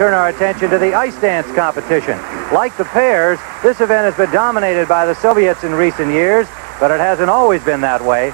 turn our attention to the ice dance competition. Like the pairs, this event has been dominated by the Soviets in recent years, but it hasn't always been that way.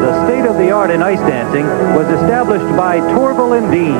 The state-of-the-art in ice dancing was established by Torvill and Dean,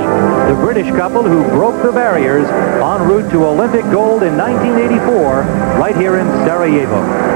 the British couple who broke the barriers en route to Olympic gold in 1984 right here in Sarajevo.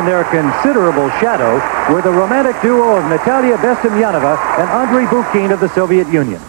In their considerable shadow were the romantic duo of Natalia Bestemianova and Andrei Bukin of the Soviet Union.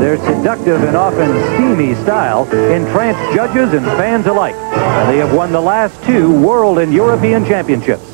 Their seductive and often steamy style entranced judges and fans alike, and they have won the last two World and European Championships.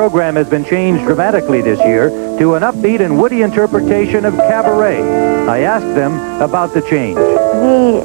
Program has been changed dramatically this year to an upbeat and witty interpretation of cabaret. I asked them about the change. we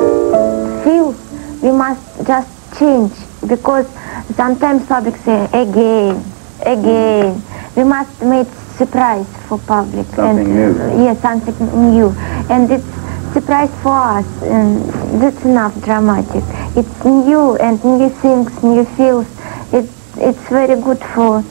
feel we must just change because sometimes public say again, again. We must make surprise for public. Something and, new. Yes, something new. And it's surprise for us. And that's enough dramatic. It's new and new things, new feels. It's, it's very good for,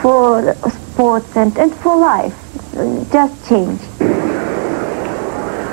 for sports and, and for life. Just change.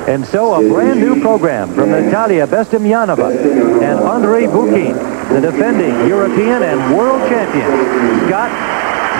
And so a brand new program from Natalia Bestemianova and Andrei Bukin, the defending European and world champions. Scott,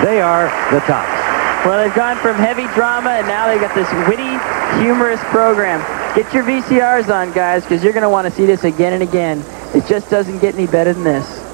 they are the tops. Well, they've gone from heavy drama, and now they've got this witty, humorous program. Get your VCRs on, guys, because you're going to want to see this again and again. It just doesn't get any better than this.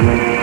document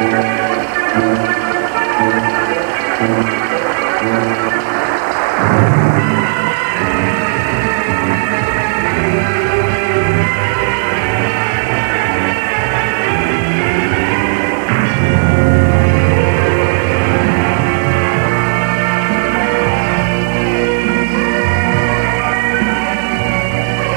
Thank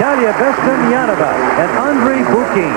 Maria Bestemianova and Andrei Bukin.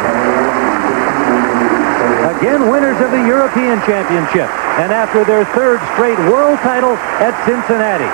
Again, winners of the European Championship, and after their third straight world title at Cincinnati.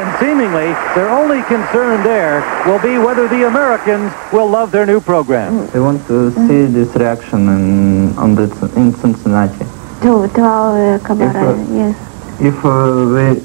And seemingly, their only concern there will be whether the Americans will love their new program. I want to see this reaction in, on the, in Cincinnati. To, to our cabaret, If, uh, yes. If uh,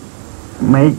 we make,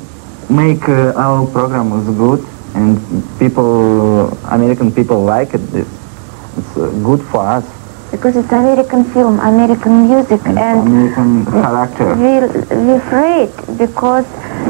make uh, our program is good and people, American people like it, this, it's uh, good for us. Because it's American film, American music, And, and American character. we we afraid because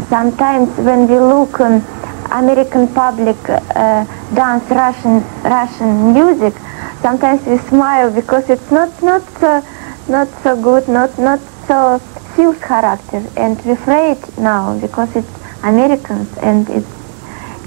sometimes when we look um, American public uh, dance Russian Russian music, sometimes we smile because it's not not so not so good, not not so feels character, and we afraid now because it's Americans and it's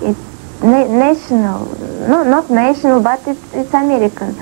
it's na- national, no not national, but it's it's American.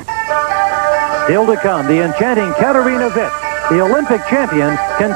Still to come, the enchanting Katarina Witt, the Olympic champion, can